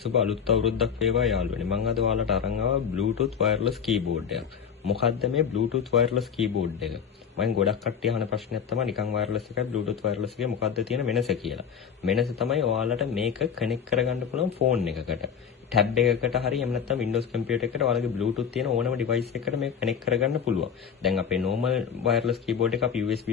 සුබ අලුත් අවුරුද්දක් වේවා යාළුවනේ. මම අද ඔයාලට අරන් ආවා Bluetooth wireless keyboard එකක්. මොකද්ද මේ Bluetooth wireless keyboard එක? මම ගොඩක් කට්ටිය අහන ප්‍රශ්නයක් තමයි නිකන් wireless එකයි Bluetooth wireless එකේ මොකද්ද තියෙන වෙනස කියලා. වෙනස තමයි ඔයාලට මේක කනෙක්ට් කරගන්න පුළුවන් ෆෝන් එකකට. ටැබ් එකකට හරි එහෙම නැත්නම් Windows computer එකකට ඔයාලගේ Bluetooth තියෙන ඕනම device එකකට මේක කනෙක්ට් කරගන්න පුළුවන්. දැන් අපේ normal wireless keyboard එක අපි USB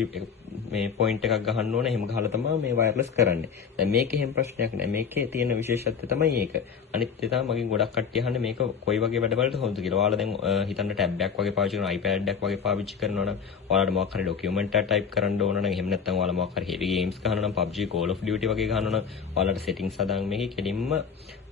මේ point එකක් ගහන්න ඕන එහෙම ගහලා තමයි මේ wireless කරන්නේ. දැන් මේකේ එහෙම ප්‍රශ්නයක් නැහැ. මේකේ තියෙන විශේෂත්වය තමයි ඒක. අනිත් එක තමයි මගෙන් ගොඩක් කට්ටිය අහන්නේ මේක කොයි වගේ වැඩවලට හොඳද කියලා. ඔයාලා දැන් හිතන්න ටැබ් එකක් වගේ පාවිච්චි කරනවා iPad එකක් වගේ පාවිච්චි කරනවා නම් ඔයාලට මොකක් හරි document එකක් type කරන්න ඕන නම් එහෙම නැත්නම් ඔයාලා මොකක් හරි heavy games ගහනවා නම් PUBG Call of Duty වගේ ගහනවා නම් ඔයාලට settings හදාගන්න මේකේ කෙලින්ම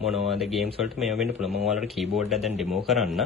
මොනවද ගේම්ස් වලට මේව වෙන්න පුළුවන්. මම ඔයාලට කීබෝඩ් එක දැන් ඩෙමෝ කරන්න.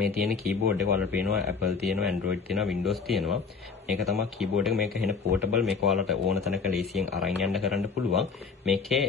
මේ තියෙන කීබෝඩ් එක ඔයාලට පේනවා Apple තියෙනවා Android තියෙනවා Windows තියෙනවා. මේක තමයි කීබෝඩ් එක මේක හෙන පෝර්ටබල් මේක ඔයාලට ඕන තැනක ලේසියෙන් අරන් යන්න කරන්න පුළුවන්. මේකේ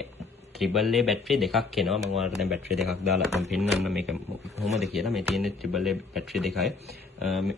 ත්‍රිබල් A බැටරි දෙකක් එනවා. මම ඔයාලට දැන් බැටරි දෙකක් දාලා මම පෙන්නන්න මේක කොහොමද කියලා. මේ තියෙන්නේ ත්‍රිබල් A බැටරි දෙකයි.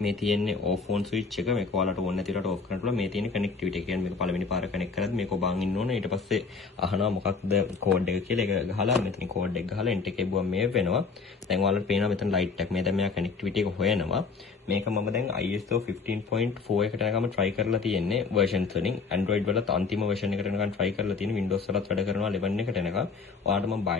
මේ තියෙන්නේ ඕෆ් ඔන් ස්විච් එක. මේක ඔයාලට ඕන නැතිවට ඕෆ් කරන්න පුළුවන්. මේ තියෙන කනෙක්ටිවිටි එක. කියන්නේ මේක පළවෙනි පාර කනෙක්ට් කරද්දි මේක ඔබන් ඉන්න ඕනේ. ඊට පස්සේ අහනවා මොකක්ද කෝඩ් එක කියලා. ඒක ගහලා මෙතන කෝඩ් එක ගහලා එන්ටර් එකේ බුවම මේ වෙනවා. දැන් ඔයාලට පේනවා මෙතන ලයිට් එකක්. මේ දැන් මෙයා කනෙක්ටිවිටි එක හොයනවා. මේක මම දැන් ISO 15.4 එකට යනකම් try කරලා තියෙන්නේ versions වලින් Android වලත් අන්තිම version එකට යනකම් try කරලා තියෙන Windows වලත් වැඩ කරනවා 11 එකට යනකම්. ඔයාලට මම buy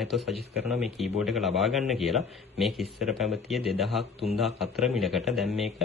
නැතුව suggest කරනවා මේ keyboard එක ලබා ගන්න කියලා. මේක ඉස්සර පැවතිය 2000 3000 4 මිලකට දැන් මේක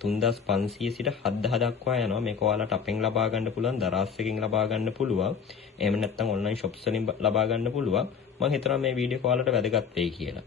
3500 සිට 7000 දක්වා යනවා. මේක ඔයාලට අපෙන් ලබා ගන්න පුළුවන් දරාස් එකකින් ලබා ගන්න පුළුවන්. එහෙම නැත්නම් online shops වලින් ලබා ගන්න පුළුවන්. මම හිතනවා මේ වීඩියෝ එක ඔයාලට වැදගත් වෙයි කියලා.